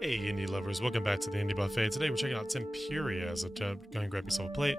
Hey, indie lovers, welcome back to the Indie Buffet. Today we're checking out Temperia as a go and grab yourself a plate.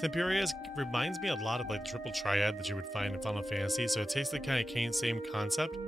Temperia reminds me a lot of like the triple triad that you would find in Final Fantasy, so it takes the kind of same concept,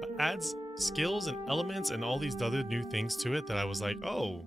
but adds skills and elements and all these other new things to it that I was like, oh,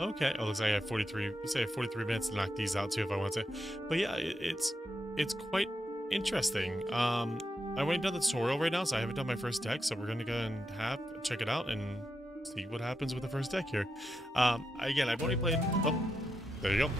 okay. Oh, looks like I have 43, let's say I have 43 minutes to knock these out too if I want to. But yeah, it, it's it's quite interesting. Um, I went done the tutorial right now, so I haven't done my first deck, so we're gonna go and have check it out and see what happens with the first deck here. Um, again, I've only played... Oh, there you go.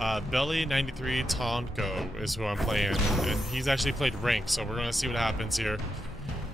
Uh, Belly93 Tonko is who I'm playing, and he's actually played rank, so we're going to see what happens here.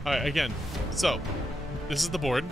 Alright, again, so, this is the board.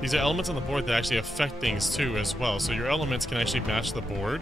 These are elements on the board that actually affect things too as well, so your elements can actually match the board.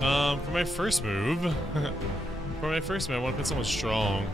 Um, for my first move, for my first move, I want to put someone strong.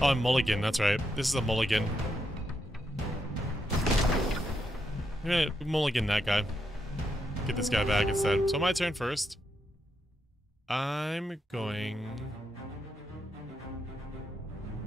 Oh, mulligan, that's right. This is a mulligan. I'm gonna mulligan that guy. Get this guy back instead. So my turn first. I'm going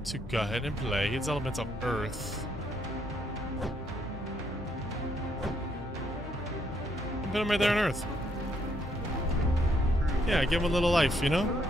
to go ahead and play his elements of earth. Put him right there on earth. Yeah, give him a little life, you know?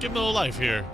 Give him a little life here.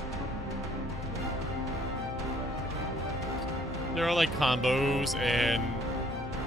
There are like combos and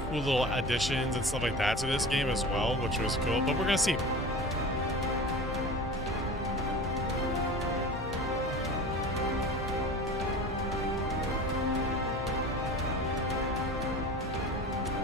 cool little additions and stuff like that to this game as well, which was cool, but we're gonna see.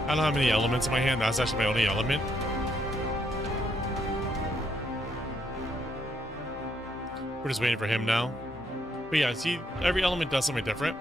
I don't have any elements in my hand. That's actually my only element. We're just waiting for him now. But yeah, see, every element does something different.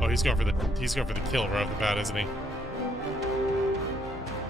Oh, he's going for the he's going for the kill right off the bat, isn't he?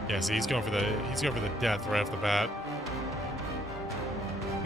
Yeah, see, he's going for the he's going for the death right off the bat.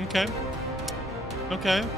Okay. Okay.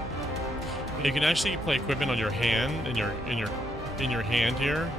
You can actually play equipment on your hand in your in your in your hand here.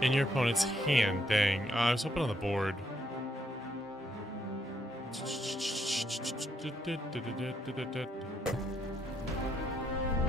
In your opponent's hand, dang. Uh, I was hoping on the board.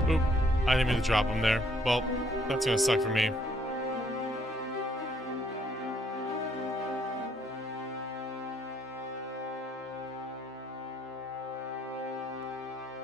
Oop, I didn't mean to drop him there. Well, that's gonna suck for me.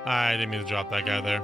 I didn't mean to drop that guy there.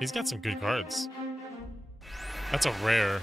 He's got some good cards. That's a rare.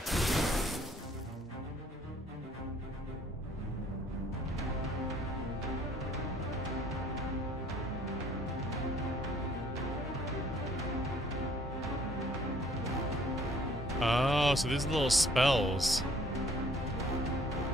Oh, so these are little spells.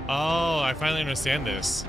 Oh, I finally understand this.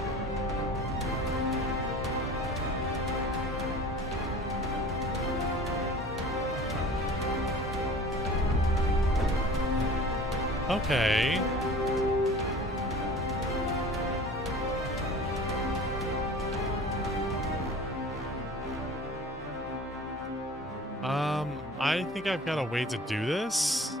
I think I've got a way to do this.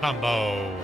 Combo.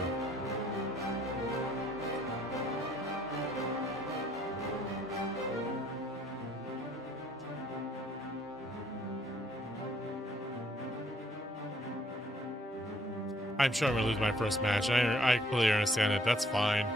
I'm sure I'm gonna lose my first match. I, I clearly understand it. That's fine.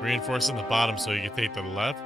Reinforcing the bottom so you can take the left,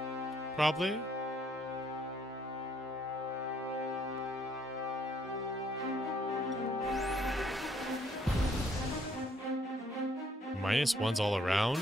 probably. Minus ones all around?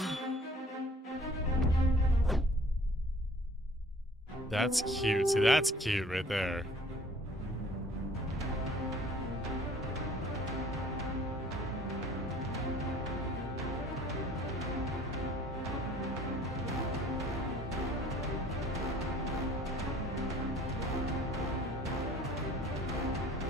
That's cute. See, that's cute right there.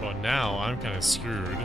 Well, now I'm kind of screwed.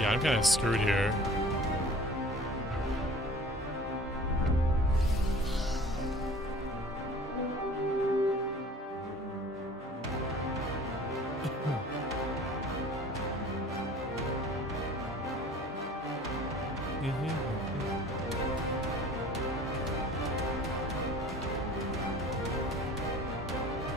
Yeah, I'm kind of screwed here.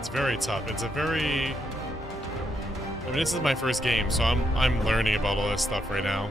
It's very tough. It's a very I mean this is my first game, so I'm I'm learning about all this stuff right now.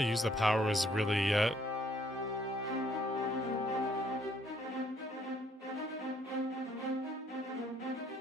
To use the powers really yet.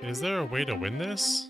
Is there a way to win this?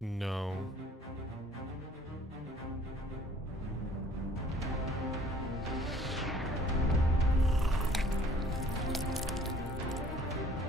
No.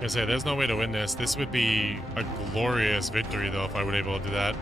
I say there's no way to win this. This would be a glorious victory though if I were able to do that.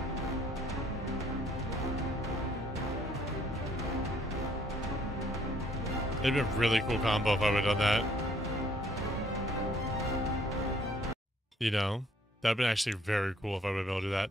It'd been a really cool combo if I would have done that. You know? That'd been actually very cool if I would have been able to do that.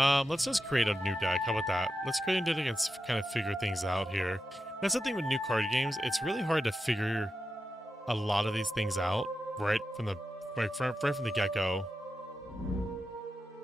Um, let's just create a new deck. How about that? Let's create a deck and kind of figure things out here. That's the thing with new card games. It's really hard to figure a lot of these things out right from the right right from the get-go.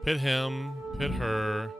Pit him, pit her.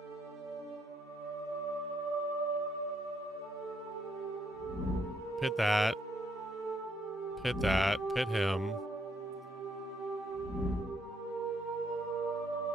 Pit that. Pit that. Pit him.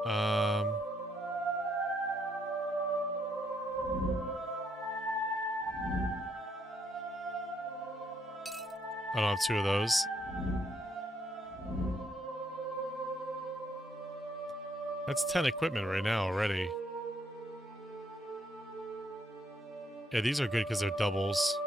Um. I don't have two of those. That's 10 equipment right now already. Yeah, these are good because they're doubles.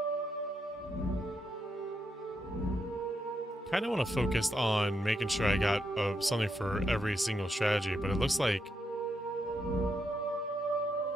Kind of want to focus on making sure I got uh, something for every single strategy, but it looks like...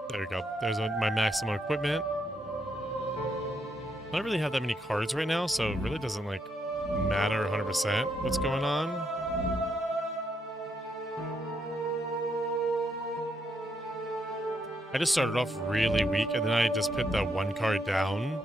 There we go. There's a, my maximum equipment. I don't really have that many cards right now, so it really doesn't, like, matter 100% what's going on. I just started off really weak, and then I just put that one card down.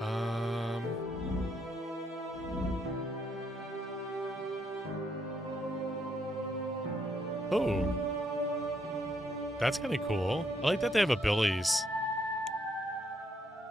Um... Oh. That's kind of cool. I like that they have abilities.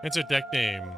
Enter deck name.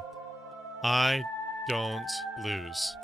I don't lose.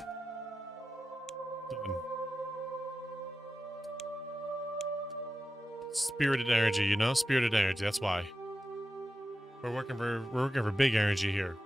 Done. Spirited energy, you know? Spirited energy, that's why. We're working for we're working for big energy here.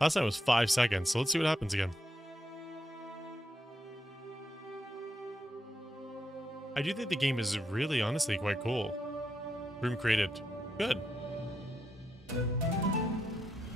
Last time was five seconds, so let's see what happens again. I do think the game is really, honestly, quite cool. Room created. Good.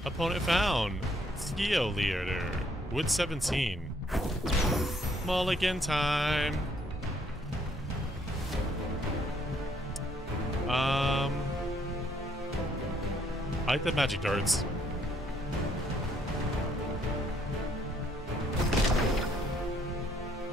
Opponent found. Skio Leader. Wood 17. Mulligan time. Um... I like the magic darts.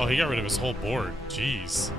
Oh, he got rid of his whole board. Jeez.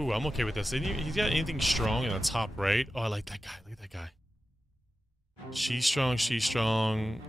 Ooh, I'm okay with this. He's got anything strong in the top right? Oh, I like that guy. Look at that guy. She's strong, she's strong.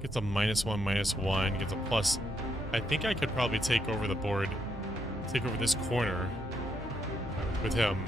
Gets a minus one, minus one. Gets a plus. I think I could probably take over the board. Take over this corner with him.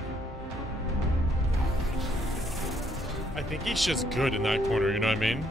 I think he's just good in that corner, you know what I mean?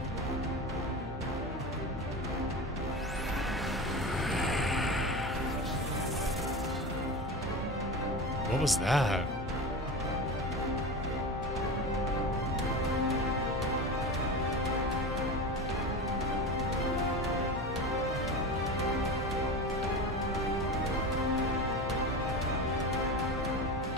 What was that?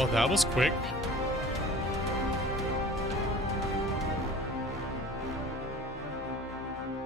Oh, that was quick.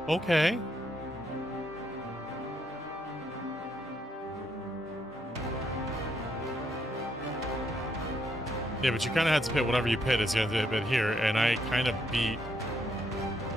Okay. Yeah, but you kind of had to pit whatever you pit is going to pit here, and I kind of beat...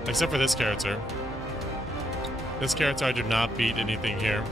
Except for this character. This character, I did not beat anything here.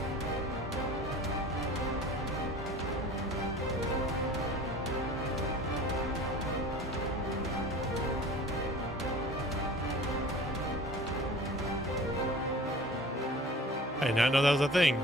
I did not know that was a thing.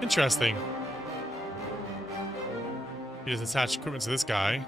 Interesting. He just attached equipment to this guy.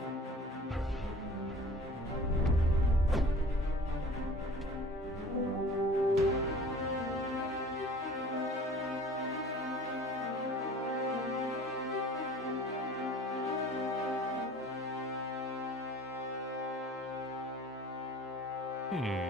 Hmm.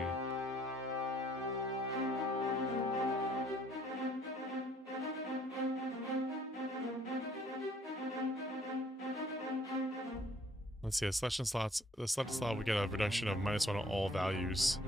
See, the selection slots, the select slot we get a reduction of minus one on all values.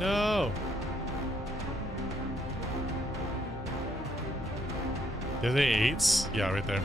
No! They eights? Yeah, right there.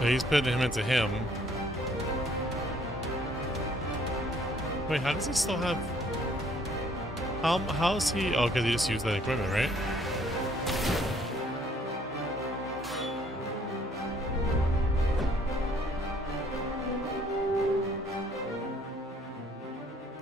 So he's putting him into him. Wait, how does he still have... How, how's he... Oh, because he just used that equipment, right?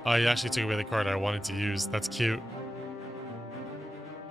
Oh, he actually took away the card I wanted to use. That's cute.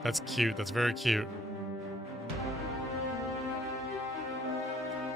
That's cute. That's very cute.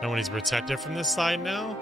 And when he's protected from this side now?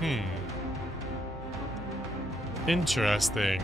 Hmm. Interesting.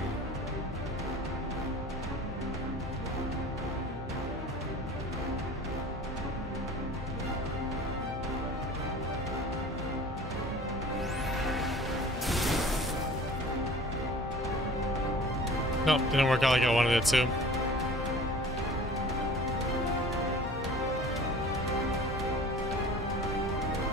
Nope, didn't work out like I wanted it to.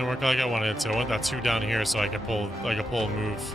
Didn't work like I wanted it to. I want that two down here so I can pull I can pull a move.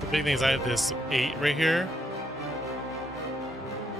The big thing is I have this eight right here.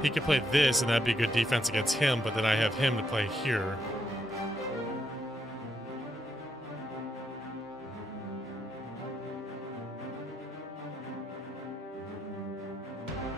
He could play this, and that'd be good defense against him, but then I have him to play here.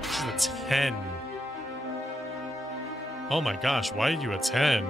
A 10. Oh my gosh, why are you a 10?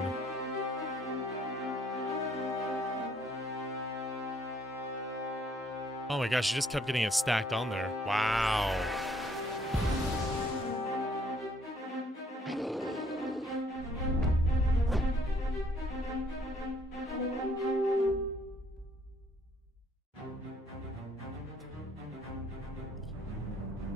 Oh my gosh, you just kept getting it stacked on there. Wow.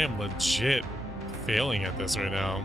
Am legit failing at this right now.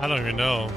I don't even know.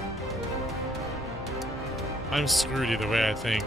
I'm screwed either way, I think.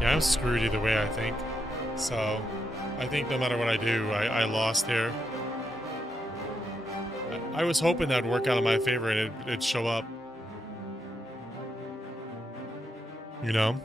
Yeah, I'm screwed either way, I think. So, I think no matter what I do, I, I lost here. I, I was hoping that'd work out in my favor and it, it'd show up. You know?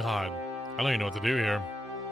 God, I don't even know what to do here.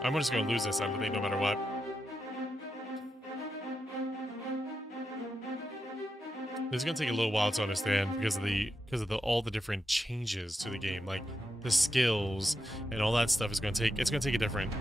I'm just gonna lose this, I think, no matter what. This is gonna take a little while to understand because of the because of the all the different changes to the game, like the skills and all that stuff is gonna take it's gonna take a different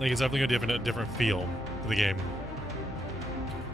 like it's definitely gonna give a different feel to the game.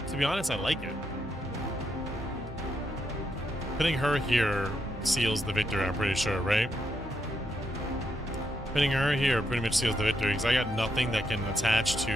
To be honest, I like it. Putting her here seals the victory, I'm pretty sure, right? Putting her here pretty much seals the victory, because I got nothing that can attach to...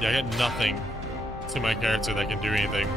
Yeah, I got nothing to my character that can do anything.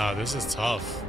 Ah, this is tough.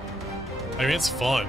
I mean, it's fun.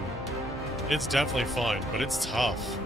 It's definitely fun, but it's tough.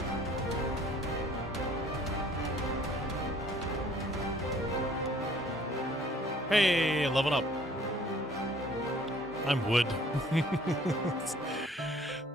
Hey, level up. I'm wood.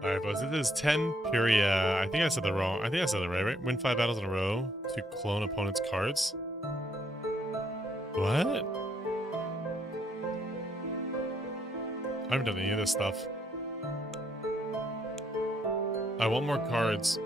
Alright, folks, this is Temperia. I think I said the wrong. I think I said the right, right? Win five battles in a row to clone opponent's cards. What? I haven't done any of this stuff. I want more cards.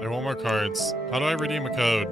I want more cards. How do I redeem a code?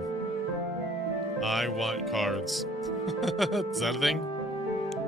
I want cards. Is that a thing?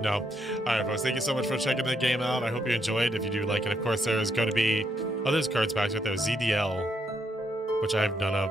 No. All right, folks. Thank you so much for checking the game out. I hope you enjoyed. If you do like it, of course, there's going to be other cards back there. ZDL, which I have none of.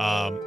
Um,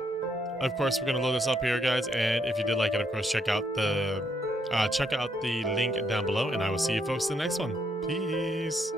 of course, we're going to load this up here, guys. And if you did like it, of course, check out the uh, check out the link down below. And I will see you folks in the next one. Peace.